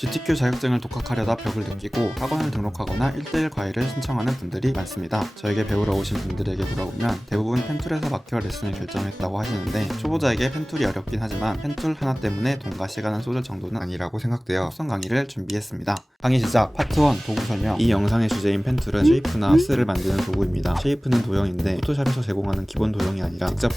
GTQ 자격증을 독학하려다 벽을 느끼고 학원을 등록하거나 1대1 과외를 신청하는 분들이 많습니다. 저에게 배우러 오신 분들에게 물어보면 대부분 펜툴에서 막혀 레슨을 결정했다고 하시는데 초보자에게 펜툴이 어렵긴 하지만 펜툴 하나 때문에 돈과 시간을 쏟을 정도는 아니라고 생각되어 합성 강의를 준비했습니다. 강의 시작 파트 1 도구 설명 이 영상의 주제인 펜툴은 쉐이프나 패스를 만드는 도구입니다. 쉐이프는 도형인데 포토샵에서 제공하는 기본 도형이 아니라 직접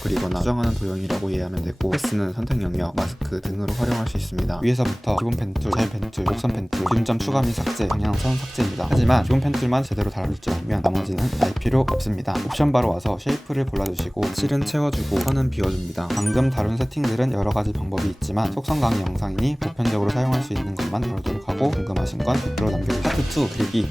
그리거나 수정하는 도형이라고 이해하면 되고 패스는 선택 영역, 마스크 등으로 활용할 수 있습니다. 위에서부터 기본 펜툴, 자연 펜툴, 곡선 펜툴, 기준점 추가 및 삭제, 방향선 삭제입니다. 하지만 기본 펜툴만 제대로 다룰 줄 알면 나머지는 알 필요 없습니다. 옵션 바로 와서 쉐이프를 골라주시고 실은 채워주고 선은 비워줍니다. 방금 다룬 세팅들은 여러 가지 방법이 있지만 속성 강의 영상이니 보편적으로 사용할 수 있는 것만 다루도록 하고 궁금하신 건 댓글로 남겨주세요. 파트 2 그리기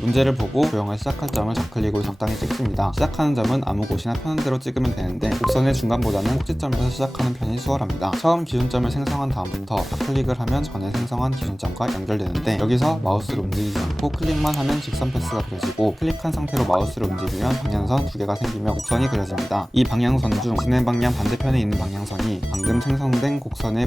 문제를 보고 도형을 시작할 점을 좌클릭으로 적당히 찍습니다. 시작하는 점은 아무 곳이나 편한 대로 찍으면 되는데 곡선의 중간보다는 꼭지점에서 시작하는 편이 수월합니다. 처음 기준점을 생성한 다음부터 좌클릭을 하면 전에 생성한 기준점과 연결 되는데 여기서 마우스를 움직이지 않고 클릭만 하면 직선 패스가 그려지고 클릭한 상태로 마우스를 움직이면 방향선 두 개가 생기며 곡선이 그려집니다. 이 방향선 중 진행 방향 반대편에 있는 방향선이 방금 생성된 곡선의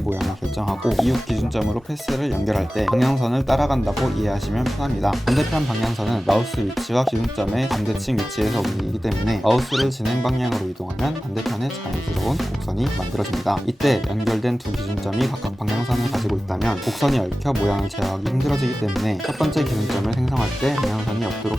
모양을 결정하고 이웃 기준점으로 패스를 연결할 때 방향선을 따라간다고 이해하시면 편합니다. 반대편 방향선은 마우스 위치와 기준점의 반대측 위치에서 움직이기 때문에 마우스를 진행 방향으로 이동하면 반대편에 자연스러운 곡선이 만들어집니다. 이때 연결된 두 기준점이 각각 방향선을 가지고 있다면 곡선이 얽혀 모양을 제 어하기 힘들어지기 때문에 첫 번째 기준점을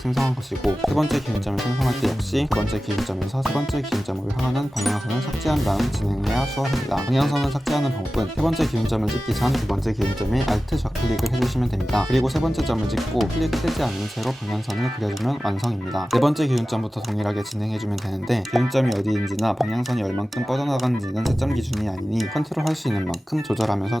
생성한 것이고 세 번째 기준점을 생성할 때 역시 두 번째 기준점에서 세 번째 기준점으로 향하는 방향선을 삭제한 다음 진행해야 수월합니다. 방향선을 삭제하는 방법은 세 번째 기준점을 찍기 전 두 번째 기준점에 Alt 좌클릭을 해주시면 됩니다. 그리고 세 번째 점을 찍고 클릭되지 않는 채로 방향선을 그려주면 완성입니다. 네 번째 기준점부터 동일하게 진행해주면 되는데 기준점이 어디인지나 방향선이 얼만큼 뻗어나가는지는 채점 기준이 아니니 컨트롤 할 수 있는 만큼 조절하면서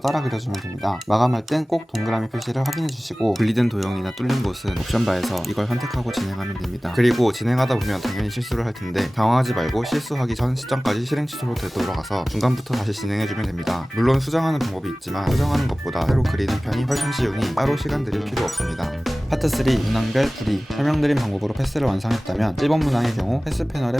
따라 그려주면 됩니다. 마감할 땐 꼭 동그라미 표시를 확인해 주시고 분리된 도형이나 뚫린 곳은 옵션 바에서 이걸 선택 하고 진행하면 됩니다. 그리고 진행하다 보면 당연히 실수를 할 텐데 당황하지 말고 실수하기 전 시점까지 실행 취소로 되돌아가서 중간부터 다시 진행해주면 됩니다. 물론 수정하는 방법이 있지만 수정하는 것보다 새로 그리는 편이 훨씬 쉬우니 따로 시간 들일 필요 없습니다. 파트 3 문항별 풀이 설명드린 방법으로 패스를 완성했다면 1번 문항의 경우 패스 패널에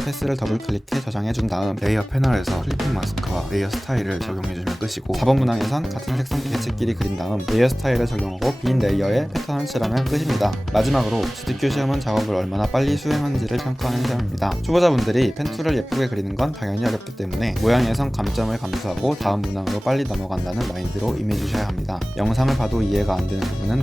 패스를 더블 클릭해 저장해 준 다음 레이어 패널에서 클리핑 마스크와 레이어 스타일을 적용해 주면 끝이고 4번 문항에선 같은 색상 개체끼리 그린 다음 레이어 스타일을 적용하고 빈 레이어에 패턴을 칠하면 끝입니다. 마지막으로 GTQ 시험은 작업을 얼마나 빨리 수행한지를 평가하는 시험입니다. 초보자분들이 펜툴을 예쁘게 그리는 건 당연히 어렵기 때문에 모양에선 감점을 감수하고 다음 문항으로 빨리 넘어간다는 마인드로 임해주셔야 합니다. 영상을 봐도 이해가 안 되는 부분은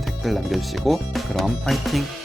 댓글 남겨주시고 그럼 화이팅!